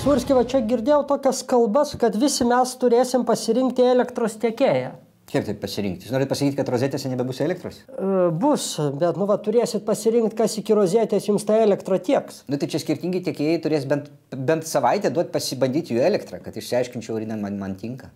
Surski, va čia girdėjau tokias kalbas, kad visi mes turėsim pasirinkti elektros tiekėją. Kaip tai pasirinkti? Jūs norite pasakyti, kad rozetėse nebebus elektros? E, Bus, bet nu va turėsit pasirinkti, kas iki rozetės jums tą elektrą tieks. Nu tai čia skirtingi tiekėjai turės bent, bent savaitę duoti pasibandyti jų elektrą, kad išsiaiškinčiau, ar jinai man, man tinka.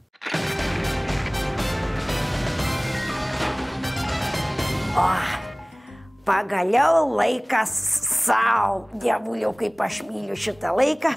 Pagaliau laikas savo. Dievuliau, kaip aš myliu šitą laiką.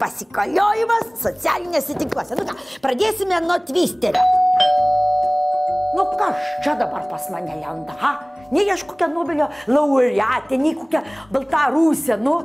Pasikaliojimas socialinėse tinkluose. Nu ką, pradėsime nuo twisterio. Nu kas čia dabar pas mane lenda, ha? Nei aš kokią Nobelio laureatę, nei kokią Baltarusę, nu.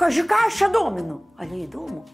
Kažkai ką aš čia dominu. Ale įdomu.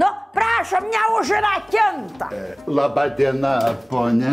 Nu, prašom, neužrakinta. Labą dieną, ponė.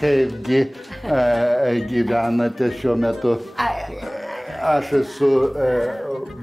Kaipgi e, gyvenate šiuo metu? Aš esu e,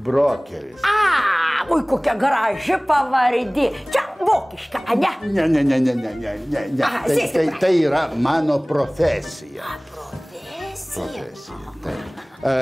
brokeris. A, ui, kokia graži pavardė. Čia vokiška, a ne? Ne, ne, ne, ne, ne, ne, ne, ne. Aha, Tai, tai, tai yra mano profesija. Profesija. Profesija. Taip. E,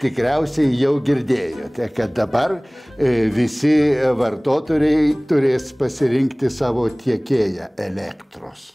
tikriausiai jau girdėjote, kad dabar e, visi vartotojai turės pasirinkti savo tiekėją elektros.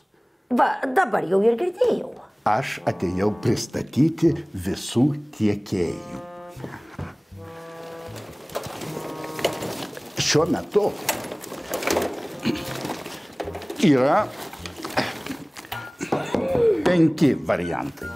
Va, dabar jau ir girdėjau. Aš atėjau pristatyti visų tiekėjų. Šiuo metu yra penki variantai.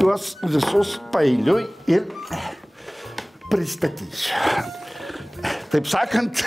Juos visus pailiui ir pristatysiu. Taip sakant,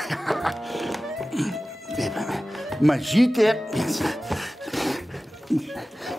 mažytė,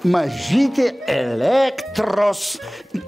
mažytė elektros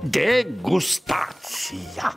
degustacija.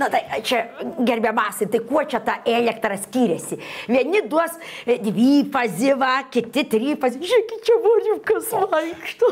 Na tai čia, gerbiamasi, tai kuo čia ta elektra skiriasi? Vieni duos dvifazį, va, kiti trifazį. Žiūrėkit, čia voriukas vaikšto.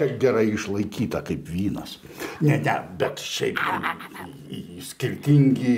Čia gerai išlaikyta kaip vynas. Ne, ne, bet šiaip skirtingi,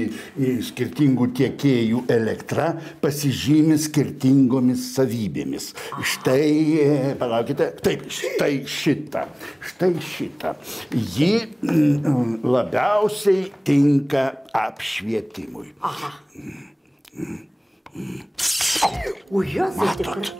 skirtingų tiekėjų elektra pasižymi skirtingomis savybėmis. Štai, palaukite, taip, štai šita, štai šita. Ji mm, labiausiai tinka apšvietimui. Užjos, Matot?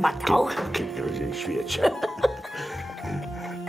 Matau. Kaip gražiai šviečia.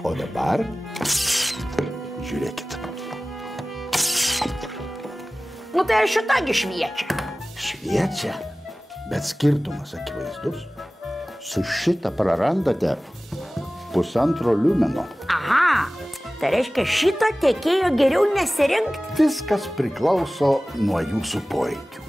O dabar žiūrėkit. Nu tai ir šitagi šviečia. Šviečia, bet skirtumas akivaizdus. Su šitą prarandate pusantro liumeno. Aha, tai reiškia šito tiekėjo geriau nesirinkti. Viskas priklauso nuo jūsų poreikių.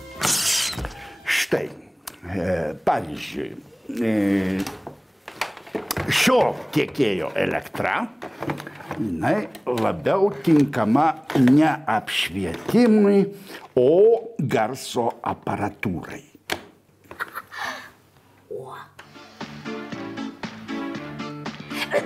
Štai, e, pavyzdžiui, e, šio tiekėjo elektra, jinai labiau tinkama ne apšvietimui, o garso aparatūrai.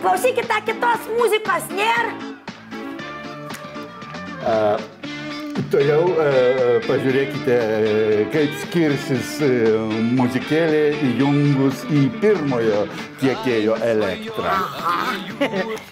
Klausykit, tą kitos muzikos nėra. Toliau e, pažiūrėkite, kaip skirsis e, muzikėlė įjungus į pirmojo tiekėjo elektrą.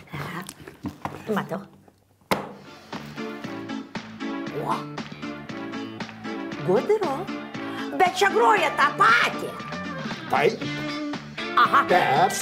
Matau. O. Gudru. Bet čia groja tą patį. Taip, Aha. bet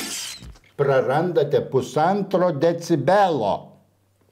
prarandate pusantro decibelo.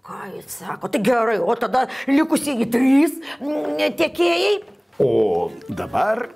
Ką jis sako? Tai gerai, o tada likusieji trys tiekėjai. O dabar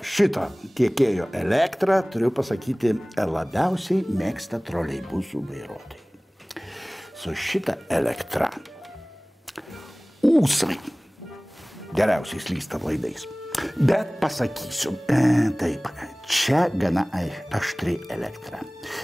šitą tiekėjo elektrą, turiu pasakyti, labiausiai mėgsta troleibusų vairuotojai. Su šitą elektrą ūsai geriausiai slysta laidais. Bet pasakysiu, e, taip, čia gana aštri elektra.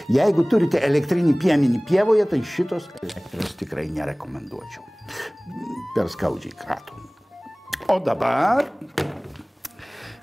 Jeigu turite elektrinį piemenį pievoje, tai šitos elektros tikrai nerekomenduočiau. Per skaudžiai krato. O dabar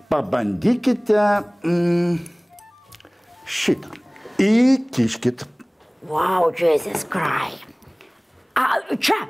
pabandykite mm, šitą. Įkiškit. Wow, Jesus Christ. A, čia.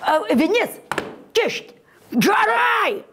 A, vinis. Kišti. Gerai.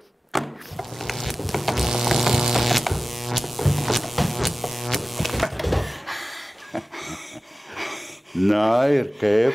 Na ir kaip?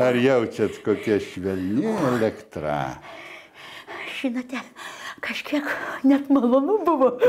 Ar jaučiat kokia švelni elektra? Žinote, kažkiek net malonu buvo.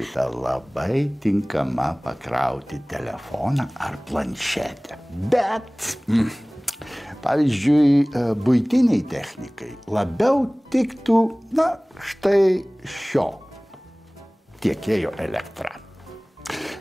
Šitą labai tinkama pakrauti telefoną ar planšetę. Bet, mm, pavyzdžiui, e, būtiniai technikai labiau tiktų, na, štai šio tiekėjo elektra.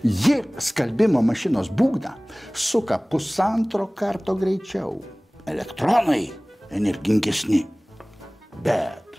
Ji skalbimo mašinos būgną suka pusantro karto greičiau. Elektronai energingesni. Bet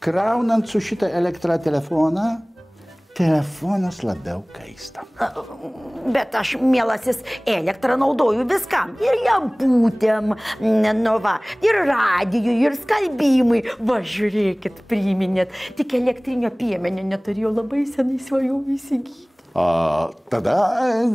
kraunant su šitą elektrą telefoną, telefonas labiau kaista. Bet aš, mielasis, elektrą naudoju viskam. Ir lemputėm, n- nu va, ir radijui, ir skalbimui. Va, žiūrėkit, priminėt. Tik elektrinio piemenio neturėjau labai senai svajau įsigyti. A, tada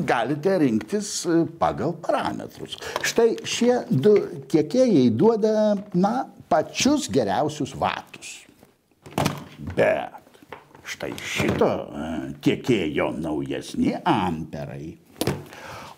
galite rinktis e, pagal parametrus. Štai šie du tiekėjai duoda, na, pačius geriausius vatus. Bet štai šito e, tiekėjo naujesni amperai.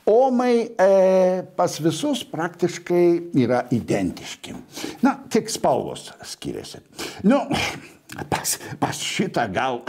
Omai e, pas visus praktiškai yra identiški. Na, tik spalvos skiriasi. Nu, pas, pas šitą gal,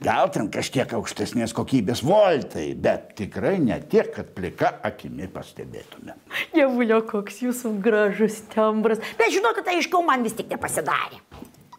gal ten kažkiek aukštesnės kokybės voltai, bet tikrai ne tiek, kad plika akimi pastebėtume. Dievulio, koks jūsų gražus tembras. Bet žinokit, aiškiau man vis tik nepasidarė.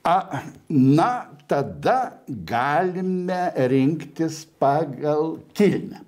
A, na, tada galime rinktis pagal kilmę.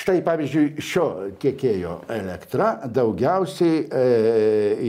Štai pavyzdžiui, šio tiekėjo elektra daugiausiai e,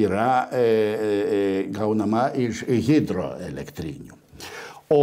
yra e, e, gaunama iš hidroelektrinių. O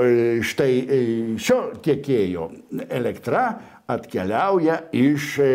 e, štai e, šio tiekėjo elektra atkeliauja iš e,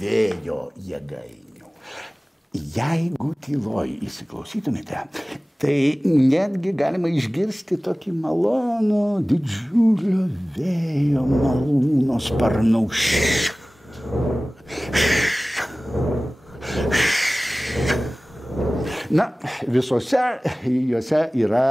vėjo jėgainių. Jeigu tyloj įsiklausytumėte, tai netgi galima išgirsti tokį malonų didžiulio vėjo malūno sparnų. Na, visose juose yra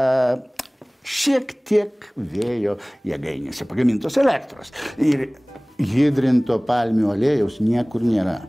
šiek tiek vėjo jėgainėse pagamintos elektros. Ir hidrinto palmių aliejaus niekur nėra.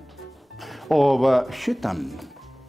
O va šitam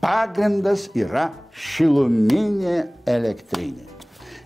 pagrindas yra šiluminė elektrinė.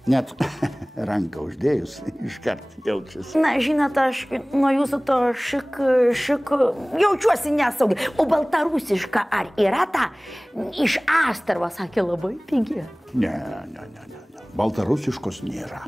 Net ranką uždėjus iškart jaučiasi. Na, žinot, aš nuo jūsų to šik, šik, jaučiuosi nesaugiai. O baltarusiška ar yra ta iš Astravo, sakė, labai pigi. Ne, ne, ne, ne, ne. Baltarusiškos nėra.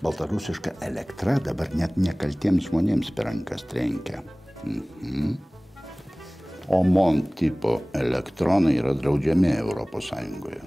Baltarusiška elektra dabar net nekaltiems žmonėms per rankas trenkia. Mhm. O MON tipo elektronai yra draudžiami Sąjungoje.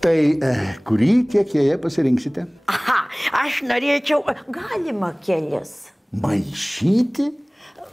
Tai e, kurį tiekėją pasirinksite? Aha, aš norėčiau, galima kelis. Maišyti?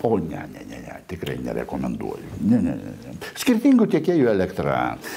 O ne, ne, ne, ne, tikrai nerekomenduoju. Ne, ne, ne. Skirtingų tiekėjų elektra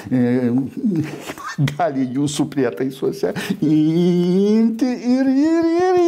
e, gali jūsų prietaisuose įimti ir, ir, ir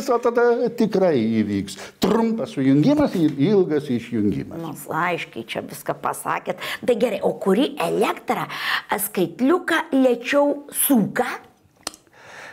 jungtis, o tada tikrai įvyks trumpas sujungimas ir ilgas išjungimas. Nu, aiškiai, čia viską pasakėt. Tai gerai, o kuri elektra skaitliuką lėčiau suka?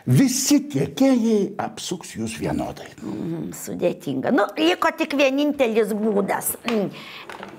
Visi tiekėjai apsuks jūs vienodai. Mm, sudėtinga. Nu, liko tik vienintelis būdas.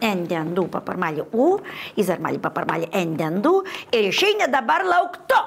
Endendu paparmali U, izarmali paparmali endendu ir išeina dabar laukto.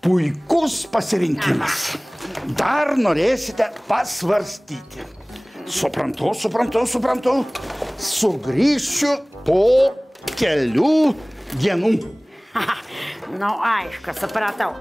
Puikus pasirinkimas. Dar norėsite pasvarstyti. Suprantu, suprantu, suprantu. Sugrįšiu po kelių dienų. Nu, aišku, supratau.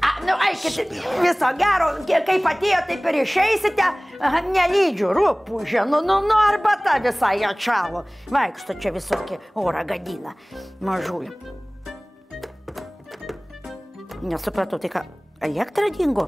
A, nu, eikit, viso gero, kaip atėjo, taip ir išeisite. Nelydžiu, rūpužė, nu, nu, nu, arba ta visai atšalo. Vaikšto čia visokie orą gadina. Mažulį. Nesupratau, tai ką, elektra dingo?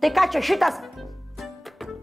Tai ką čia šitas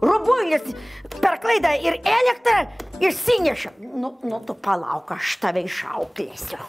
rubuilis per klaidą ir elektrą išsinešė? Nu, nu, tu palauk, aš tave išauklėsiu.